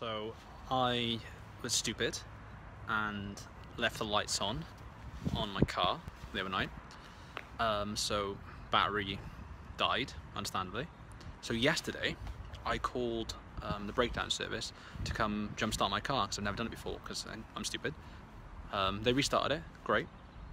So I was stupid and left the lights on on my car the other night. Um, so battery died, understandably. So yesterday I called um, the breakdown service to come jumpstart my car because I've never done it before because I'm stupid. Um, they restarted it, great.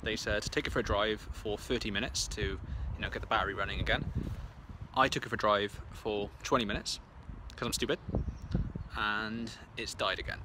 They said take it for a drive for 30 minutes to you know get the battery running again. I took it for a drive for 20 minutes because I'm stupid and it's died again.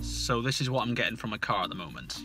So this is what I'm getting from my car at the moment.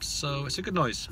So it's a good noise.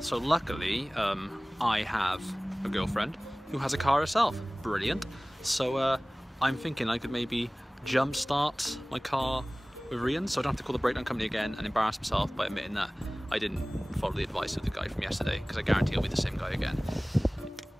So luckily, um, I have a girlfriend who has a car herself. Brilliant. So uh, I'm thinking I could maybe jump start my car with Rhian so I don't have to call the breakdown company again and embarrass myself by admitting that I didn't follow the advice of the guy from yesterday because I guarantee it'll be the same guy again.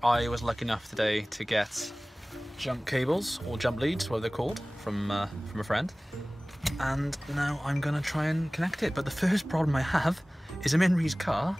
I was lucky enough today to get jump cables or jump leads, what they're called, from uh, from a friend. And now I'm gonna try and connect it. But the first problem I have is I'm in Rhi's car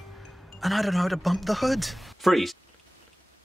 and I don't know how to bump the hood. Freeze.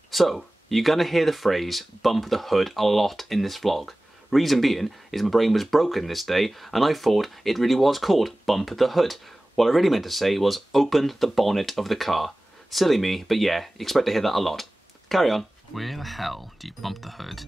So, you're gonna hear the phrase bump the hood a lot in this vlog. Reason being is my brain was broken this day and I thought it really was called bump the hood. What I really meant to say was open the bonnet of the car. Silly me, but yeah, expect to hear that a lot. Carry on. Where the hell do you bump the hood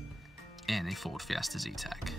in a Ford Fiesta Zetec?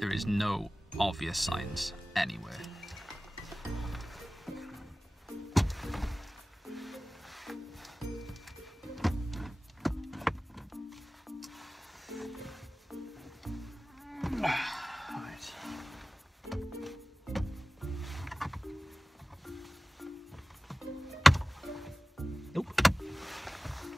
There is no obvious signs anywhere.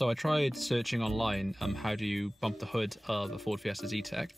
So I tried searching online, um, how do you bump the hood of a Ford Fiesta Zetec,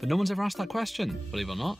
but no one's ever asked that question, believe it or not.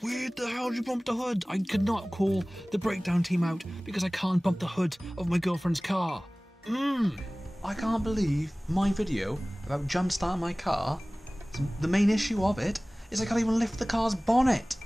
Where the hell do you bump the hood? I could not call the breakdown team out because I can't bump the hood of my girlfriend's car. Mmm. I can't believe my video about jumpstart my car, the main issue of it is I can't even lift the car's bonnet.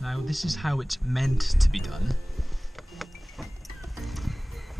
Now this is how it's meant to be done.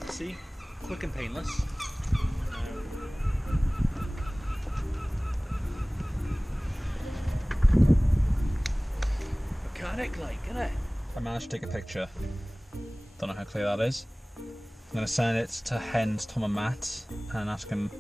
See? Quick and painless. Mechanic like, isn't it? I managed to take a picture. Don't know how clear that is. I'm going to send it to Hens, Tom and Matt and ask him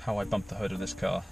how I bumped the hood of this car.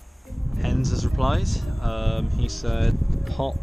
Hens has replied. Um, he said, pop,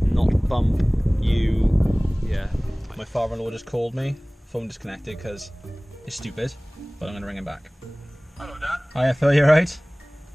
not bump, you. Yeah. My father-in-law just called me. Phone disconnected because it's stupid but I'm going to ring him back. Hello, Dad. Hiya, Phil, you alright?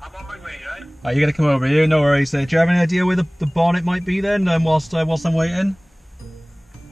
I'm on my way, right? Are you going to come over here? No worries. Uh, do you have any idea where the, the bonnet might be then, um, whilst, uh, whilst I'm waiting?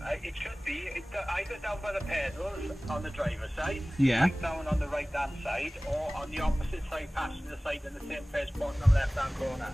Uh, it should be. It, uh, either down by the pedals on the driver's side, yeah. Right down on the right-hand side, or on the opposite side, passenger side, in the same place, bottom left-hand corner.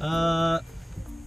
Uh,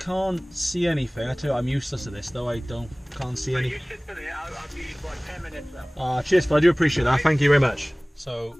can't see anything. I tell you, I'm useless at this though. I don't can't see any. You sit there. I'll, I'll be what ten minutes now. Ah, uh, cheers, I do appreciate that. Thank you very much. So,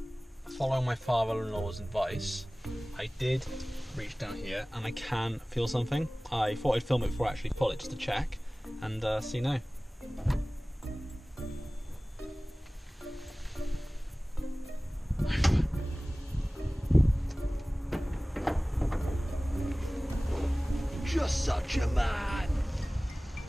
following my father-in-law's advice, I did reach down here and I can feel something. I thought I'd film it before I actually pull it just to check and uh, see now.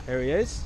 Here he is.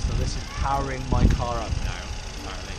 So this is powering my car up now, apparently.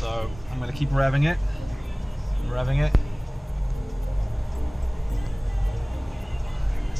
So I'm going to keep revving it, revving it.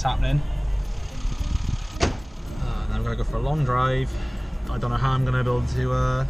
Happening. Uh, I'm to go for a long drive. I don't know how I'm to be able to uh,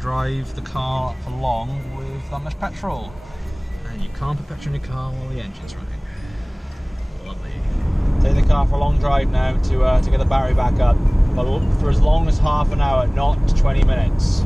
drive the car for long with that much petrol. And you can't put petrol in your car while the engine's running. Take the car for a long drive now to uh, to get the battery back up, but for as long as half an hour, not 20 minutes.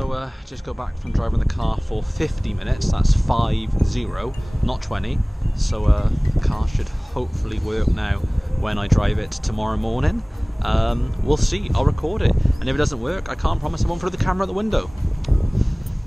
So So uh, just go back from driving the car for 50 minutes. That's 5-0, not 20. So uh, the car should hopefully work now when I drive it tomorrow morning. Um, we'll see. I'll record it, and if it doesn't work, I can't promise I won't throw the camera at the window.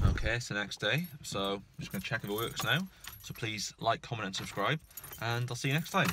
Okay, it's the next day, so I'm just to check if it works now. So please like, comment, and subscribe, and I'll see you next time.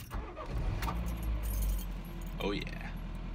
Oh yeah.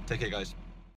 Take care, guys.